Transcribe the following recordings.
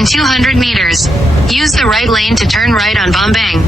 in 200 meters. Use the right lane to turn right on Bombang.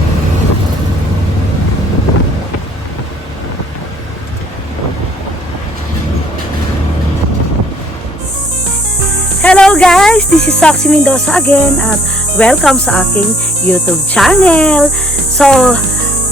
Hello guys! This is Soxy Mendoza again at welcome sa aking YouTube channel. So,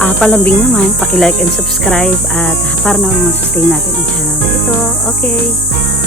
ah, palambing naman, paki-like and subscribe at para naman sustain natin ang channel na ito. Okay.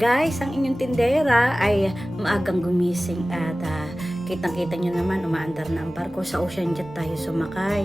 Guys, ang inyong tindera ay maagang gumising at ah, kitang-kita nyo naman umaandar na ang barko. Sa Ocean Jet tayo sumakay.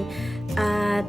At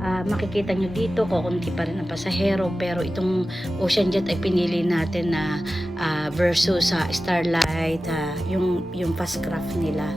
ah, makikita nyo dito, kukunti pa rin ang pasahero. Pero itong Ocean Jet ay pinili natin na ah, versus sa Starlight, ah, yung, yung fast craft nila.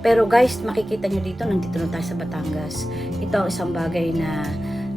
Pero guys, makikita nyo dito, nandito na tayo sa Batangas. Ito ang isang bagay na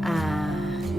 ah,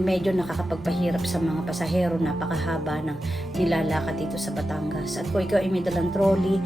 medyo nakakapagpahirap sa mga pasahero, napakahaba ng nilalakad dito sa Batangas. At kung ikaw ay may dalang trolley,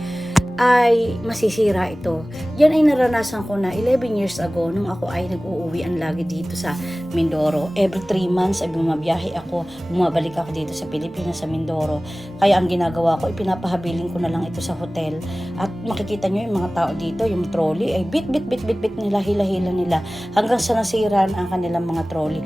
ay masisira ito. Yan ay naranasan ko na 11 years ago nung ako ay nag-uuwian lagi dito sa Mindoro. Every 3 months ay bumabiyahe ako, bumabalik ako dito sa Pilipinas, sa Mindoro. Kaya ang ginagawa ko, ipinapahabilin ko na lang ito sa hotel. At makikita nyo yung mga tao dito, yung trolley, ay bit, bit, bit, bit, bit nila, hila-hila nila, hanggang sa nasiraan ang kanilang mga trolley.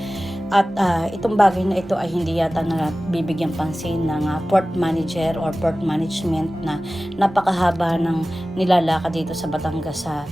At ah, itong bagay na ito ay hindi yata na bibigyan pansin ng ah, port manager or port management na napakahaba ng nilalakad dito sa Batangas sa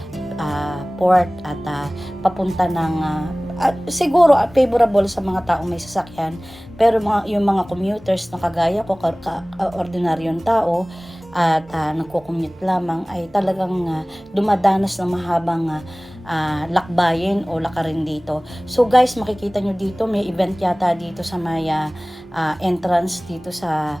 ah, port at ah, papunta ng ah, at siguro at favorable sa mga taong may sasakyan pero mga yung mga commuters na kagaya ko ka, ka, ordinaryong tao at uh, nagko-commute lamang ay talagang ah, dumadanas ng mahabang ah, ah, lakbayin o lakarin dito. So guys, makikita nyo dito, may event yata dito sa may ah, ah, entrance dito sa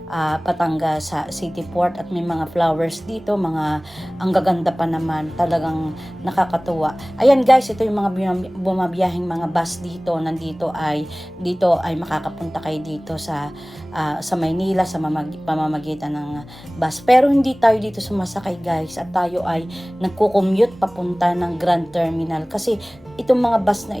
ah, Batangas sa City Port at may mga flowers dito, mga ang gaganda pa naman, talagang nakakatuwa. Ayan guys, ito yung mga bumab- bumabiyahing mga bus dito, nandito ay dito ay makakapunta kayo dito sa ah, sa Maynila sa mamag- pamamagitan ng bus. Pero hindi tayo dito sumasakay guys at tayo ay nagko-commute papunta ng Grand Terminal kasi itong mga bus na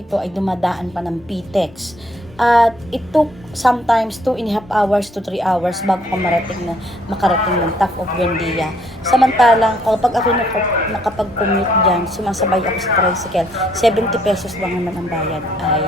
ito ay dumadaan pa ng PTEX. At it took sometimes 2 and a half hours to 3 hours bago ka marating na makarating ng Taft of Buendia. Samantalang kapag ako nak- nakapag-commute dyan, sumasabay ako sa tricycle, 70 pesos lang naman ang bayad ay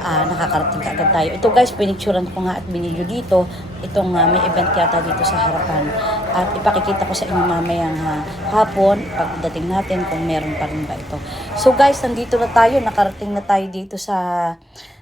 ah, nakakarating ka tayo. Ito guys, pinicturan ko nga at binidyo dito. Itong ah, may event yata dito sa harapan. At ipakikita ko sa inyo mamayang ah, hapon pagdating natin kung meron pa rin ba ito. So guys, nandito na tayo. Nakarating na tayo dito sa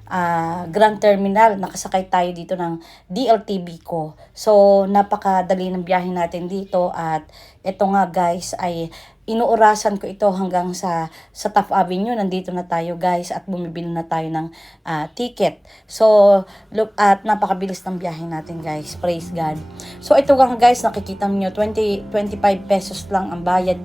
ah, Grand Terminal. Nakasakay tayo dito ng DLTB ko. So, napakadali ng biyahe natin dito at ito nga guys ay inuurasan ko ito hanggang sa sa Taft Avenue. Nandito na tayo guys at bumibili na tayo ng ah, ticket. So, look at napakabilis ng biyahe natin guys. Praise God. So, ito nga guys, nakikita niyo 20 25 pesos lang ang bayad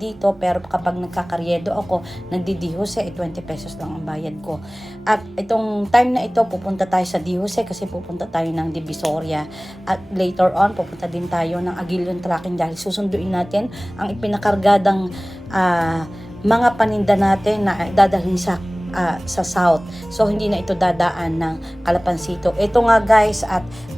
dito pero kapag nagkakaryedo ako, nagdi Jose, eh, 20 pesos lang ang bayad ko. At itong time na ito, pupunta tayo sa Di Jose kasi pupunta tayo ng Divisoria. At later on, pupunta din tayo ng Aguilion Tracking dahil susunduin natin ang ipinakargadang ah, mga paninda natin na dadalhin sa ah, sa south. So hindi na ito dadaan ng Kalapansito. Ito nga guys at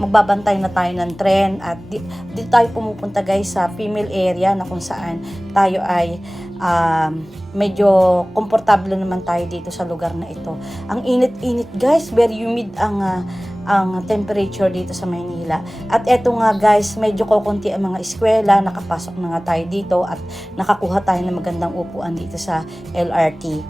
magbabantay na tayo ng tren at di, dito tayo pumupunta guys sa female area na kung saan tayo ay um, medyo komportable naman tayo dito sa lugar na ito. Ang init-init guys, very humid ang ah, ang temperature dito sa Maynila. At eto nga guys, medyo kukunti ang mga eskwela, nakapasok na nga tayo dito at nakakuha tayo ng magandang upuan dito sa LRT.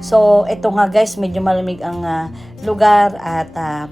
So, eto nga guys, medyo malamig ang ah, lugar at ah,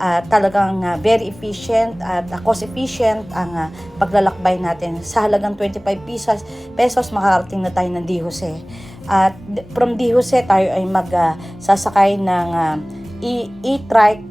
ah, talagang ah, very efficient at ah, cost efficient ang ah, paglalakbay natin. Sa halagang 25 pesos, pesos makakarating na tayo ng Di Jose. At from Di Jose tayo ay magsasakay ng ah, e- e-trike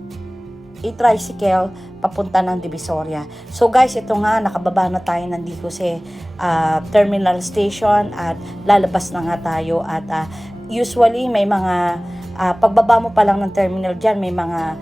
e-tricycle papunta ng Divisoria. So guys, ito nga, nakababa na tayo ng Di Jose ah, Terminal Station at lalabas na nga tayo at ah, usually may mga ah, pagbaba mo pa lang ng terminal dyan, may mga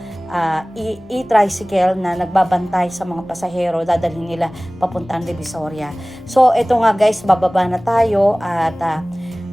e- e-tricycle na nagbabantay sa mga pasahero, dadalhin nila papuntang Divisoria. So, ito nga guys, bababa na tayo at ah,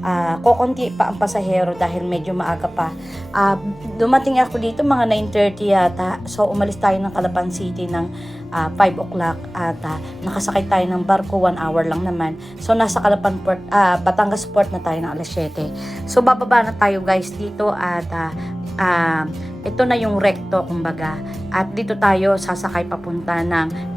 ah, kokonti pa ang pasahero dahil medyo maaga pa. Ah, dumating ako dito mga 9.30 yata. So, umalis tayo ng Calapan City ng ah, 5 o'clock at ah, nakasakay tayo ng barko 1 hour lang naman. So, nasa Calapan Port, ah, Batangas Port na tayo ng alas 7. So, bababa na tayo guys dito at ah, ah, ito na yung recto kumbaga. At dito tayo sasakay papunta ng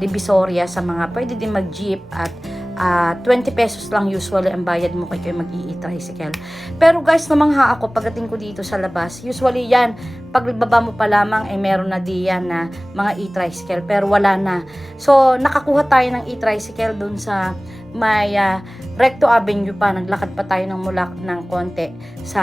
Divisoria sa mga pwede din mag-jeep at ah, 20 pesos lang usually ang bayad mo kay kayo mag tricycle Pero guys, namangha ako pagdating ko dito sa labas. Usually yan, pagbaba mo pa lamang ay meron na diyan na mga e-tricycle pero wala na. So, nakakuha tayo ng e-tricycle dun sa may ah, Recto Avenue pa. Naglakad pa tayo ng mula ng konti sa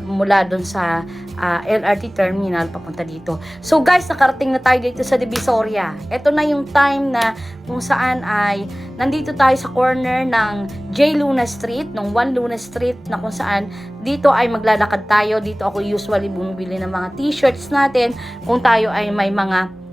mula dun sa ah, LRT terminal papunta dito. So guys, nakarating na tayo dito sa Divisoria. Ito na yung time na kung saan ay nandito tayo sa corner ng J. Luna Street, ng 1 Luna Street na kung saan dito ay maglalakad tayo. Dito ako usually bumibili ng mga t-shirts natin kung tayo ay may mga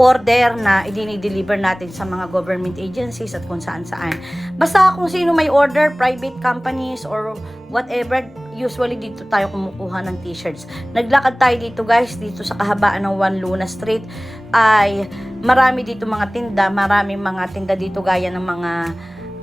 order na idini-deliver natin sa mga government agencies at kung saan saan. Basta kung sino may order, private companies or whatever, usually dito tayo kumukuha ng t-shirts. Naglakad tayo dito guys, dito sa kahabaan ng 1 Luna Street ay marami dito mga tinda, marami mga tinda dito gaya ng mga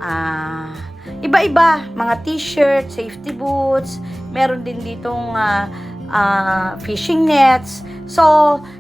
ah, iba-iba, mga t-shirt, safety boots, meron din ditong ah, ah, fishing nets. So,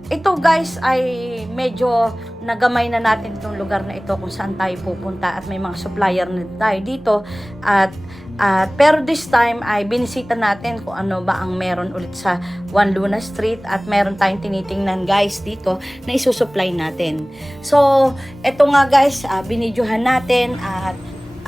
ito guys ay medyo nagamay na natin itong lugar na ito kung saan tayo pupunta at may mga supplier na tayo dito at at pero this time ay binisita natin kung ano ba ang meron ulit sa Juan Luna Street at meron tayong tinitingnan guys dito na isusupply natin. So, ito nga guys, uh, binidyohan natin at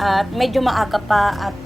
at medyo maaga pa at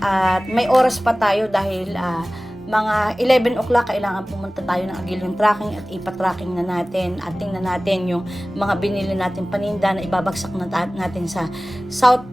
at may oras pa tayo dahil ah, mga 11 o'clock kailangan pumunta tayo ng Agilion Tracking at ipa-tracking na natin at tingnan natin yung mga binili natin paninda na ibabagsak na natin sa South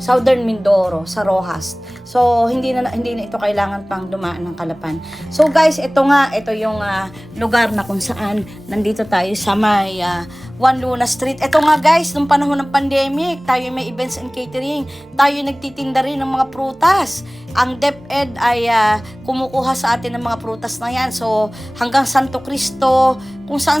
Southern Mindoro sa Rojas. So hindi na hindi na ito kailangan pang dumaan ng Kalapan. So guys, ito nga ito yung ah, lugar na kung saan nandito tayo sa may ah, Juan Luna Street. Ito nga guys, nung panahon ng pandemic, tayo may events and catering. Tayo nagtitinda rin ng mga prutas. Ang DepEd ay ah, kumukuha sa atin ng mga prutas na yan. So, hanggang Santo Cristo, kung saan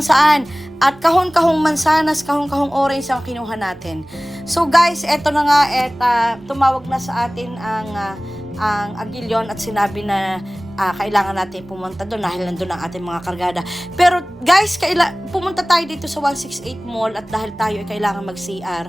saan. At kahon-kahong mansanas, kahon-kahong orange ang kinuha natin. So guys, eto na nga, et, ah, tumawag na sa atin ang ah, ang Agilion at sinabi na ah, kailangan natin pumunta doon dahil nandun ang ating mga kargada. Pero guys, kaila, pumunta tayo dito sa 168 Mall at dahil tayo ay kailangan mag-CR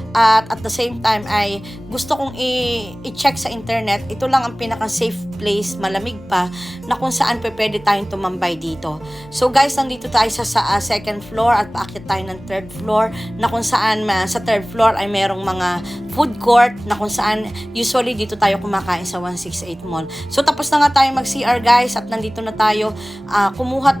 at at the same time ay gusto kong i- i-check sa internet, ito lang ang pinaka-safe place, malamig pa, na kung saan pe pwede tayong tumambay dito. So guys, nandito tayo sa, sa ah, second floor at paakyat tayo ng third floor na kung saan ma- sa third floor ay merong mga food court na kung saan usually dito tayo kumakain sa 168 Mall. So tapos na nga tayo mag-CR guys at nandito na tayo. ah, kumuha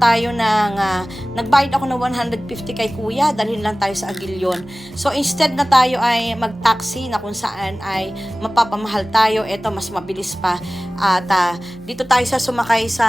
tayo ng ah, nagbayad ako ng 150 kay kuya dalhin lang tayo sa Agilion. So instead na tayo ay mag-taxi na kung saan ay mapapamahal tayo, eto mas mabilis pa. At ah, dito tayo sa sumakay sa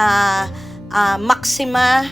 ah, Maxima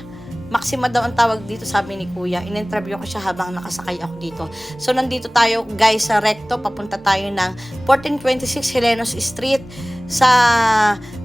Maxima daw ang tawag dito sabi ni Kuya. In-interview ko siya habang nakasakay ako dito. So nandito tayo guys sa Recto. Papunta tayo ng 1426 Helenos Street sa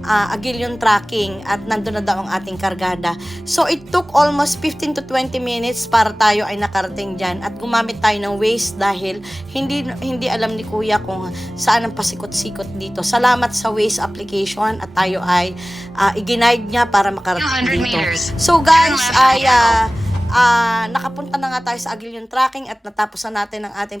ah, Agilion Tracking at nandun na daw ang ating kargada. So it took almost 15 to 20 minutes para tayo ay nakarating dyan at gumamit tayo ng Waze dahil hindi hindi alam ni Kuya kung saan ang pasikot-sikot dito. Salamat sa Waze application at tayo ay uh, iginaid niya para makarating 200 dito. So guys, ay ah, ah, nakapunta na nga tayo sa Agilion Tracking at natapos na natin ang ating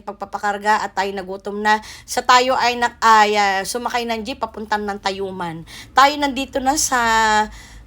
pagpapakarga at tayo nagutom na. Sa tayo ay, na, ay ah, sumakay ng jeep papuntan ng Tayuman. Tayo nandito na sa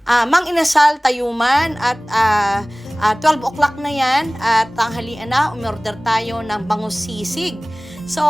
ah, Mang Inasal, Tayuman at ah, ah, 12 o'clock na yan at tanghalian na, umorder tayo ng bangus sisig. So,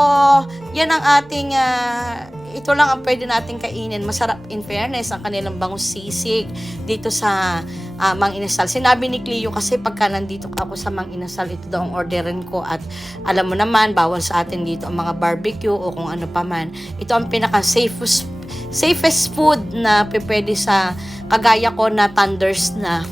yan ang ating, ah, ito lang ang pwede nating kainin. Masarap in fairness ang kanilang bangus sisig dito sa ah, Mang Inasal. Sinabi ni Cleo kasi pagka nandito ako sa Mang Inasal, ito daw ang orderin ko at alam mo naman, bawal sa atin dito ang mga barbecue o kung ano pa man. Ito ang pinaka-safest safest food na pwede sa kagaya ko na thunders na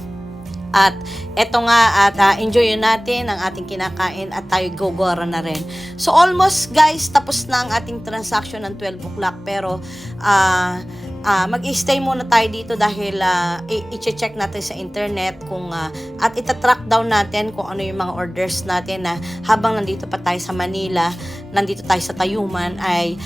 At eto nga at ah, enjoy natin ang ating kinakain at tayo gogora na rin. So almost guys tapos na ang ating transaction ng 12 o'clock pero ah ah, mag-stay muna tayo dito dahil ah, i- i-check natin sa internet kung ah, at ita-track down natin kung ano yung mga orders natin na habang nandito pa tayo sa Manila, nandito tayo sa Tayuman ay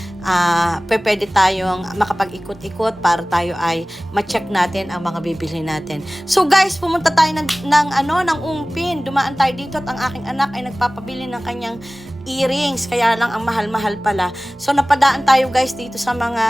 pe- pwede tayong makapag-ikot-ikot para tayo ay ma-check natin ang mga bibili natin. So guys, pumunta tayo ng, ng ano ng Umpin. Dumaan tayo dito at ang aking anak ay nagpapabili ng kanyang earrings kaya lang ang mahal-mahal pala. So napadaan tayo guys dito sa mga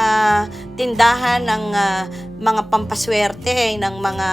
tindahan ng ah, mga pampaswerte ng mga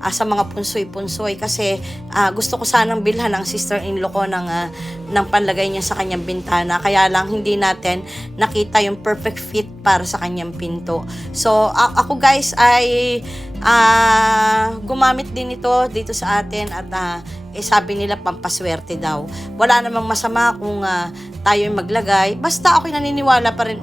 ah, sa mga punsoy-punsoy kasi ah, gusto ko sanang bilhan ang sister-in-law ko ng ah, ng panlagay niya sa kanyang bintana kaya lang hindi natin nakita yung perfect fit para sa kanyang pinto. So a- ako guys ay ah, gumamit din ito dito sa atin at ah, eh sabi nila pampaswerte daw. Wala namang masama kung ah, tayo maglagay. Basta ako'y naniniwala pa rin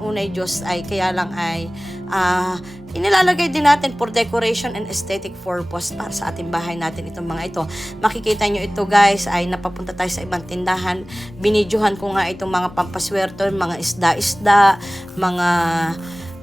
unay Diyos ay kaya lang ay ah, inilalagay din natin for decoration and aesthetic purpose para sa ating bahay natin itong mga ito. Makikita nyo ito guys ay napapunta tayo sa ibang tindahan. Binidyohan ko nga itong mga pampaswerte, mga isda-isda, mga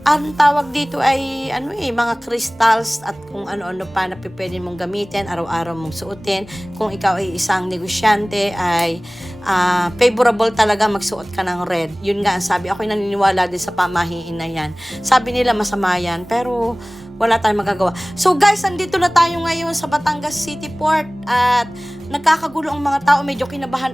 ang tawag dito ay ano eh, mga crystals at kung ano-ano pa na pwede mong gamitin, araw-araw mong suotin. Kung ikaw ay isang negosyante ay ah, favorable talaga magsuot ka ng red. Yun nga ang sabi. Ako'y naniniwala din sa pamahiin na yan. Sabi nila masama yan, pero wala tayong magagawa. So guys, andito na tayo ngayon sa Batangas City Port at nagkakagulo ang mga tao. Medyo kinabahan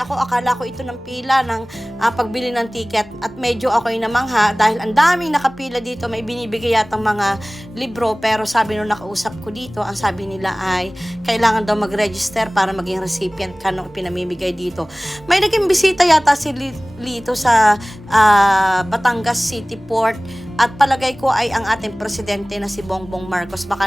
ako. Akala ko ito ng pila ng ah, pagbili ng ticket at medyo ako'y namangha dahil ang daming nakapila dito. May binibigay yatang mga libro pero sabi nung nakausap ko dito, ang sabi nila ay kailangan daw mag-register para maging recipient ka ng pinamimigay dito. May naging bisita yata si Li- Lito sa ah, Batangas City Port at palagay ko ay ang ating presidente na si Bongbong Marcos baka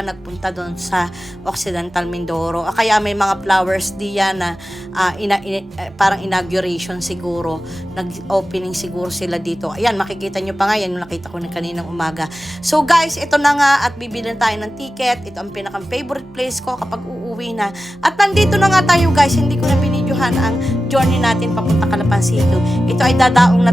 nagpunta doon sa Occidental Mindoro. Ah, Kaya may mga flowers diyan na ah, ina- ina- eh, parang inauguration siguro. Nag-opening siguro sila dito. Ayan, makikita nyo pa nga yan nakita ko na kaninang umaga. So guys, ito na nga at bibili na tayo ng ticket. Ito ang pinakang favorite place ko kapag uuwi na. At nandito na nga tayo guys, hindi ko na binidyohan ang journey natin papunta Calapan City. Ito ay dadaong na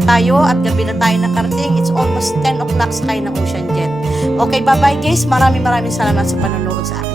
tayo at gabi na tayo nakarating. It's almost 10 o'clock sakay ng Ocean Jet. Okay, bye-bye guys. Maraming maraming salamat sa panonood sa akin.